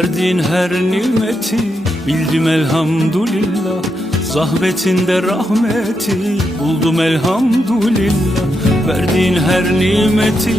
Verdiğin her nimeti bildim elhamdülillah. Zahmetinde rahmeti buldum elhamdülillah. Verdiğin her nimeti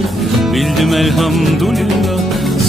bildim elhamdülillah.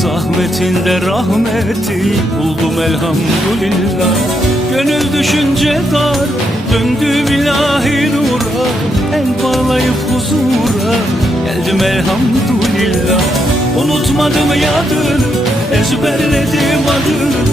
Zahmetinde rahmeti buldum elhamdülillah. Gönül düşünce dar döndüm ilahi nura. El bağlayıp huzura geldim elhamdülillah Unutmadım yadını ezberledim adını.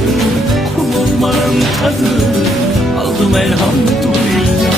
Kul olmanın tadını aldım elhamdülillah.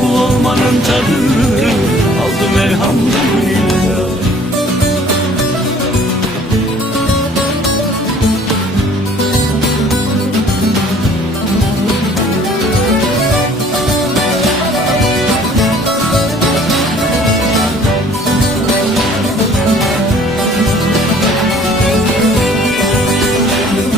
Kul olmanın tadını aldım elhamdülillah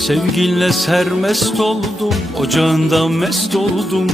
Sevginle sermest oldum, ocağında mest oldum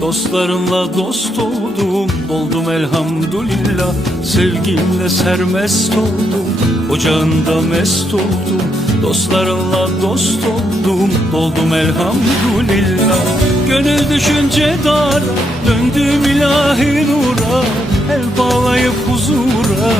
Dostlarımla dost oldum, doldum elhamdülillah. Sevginle sermest oldum, ocağında mest oldum Dostlarımla dost oldum, doldum elhamdülillah. Gönül düşünce dar, döndüm ilahi nura El bağlayıp huzura,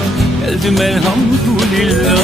geldim elhamdülillah.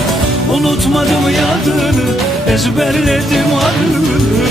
Unutmadım yadını ezberledim adını.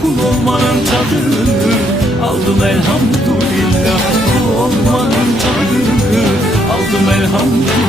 Kul olmanın tadını aldım elhamdülillah. Kul olmanın tadını aldım elhamdülillah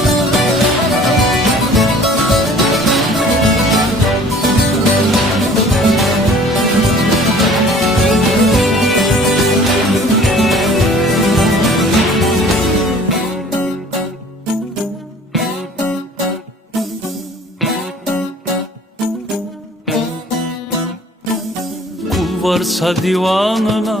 varsa divanına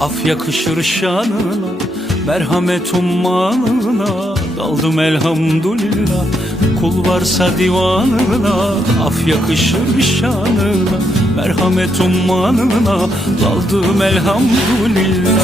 Af yakışır şanına Merhamet ummanına Daldım elhamdülillah. Kul varsa divanına Af yakışır şanına Merhamet ummanına Daldım elhamdülillah.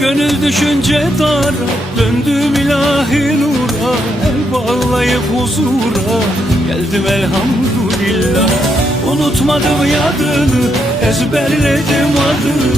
Gönül düşünce dar Döndüm ilahi nura El bağlayıp huzura Geldim elhamdülillah Unutmadım yadını Ezberledim adını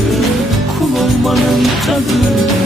Kul olmanın tadını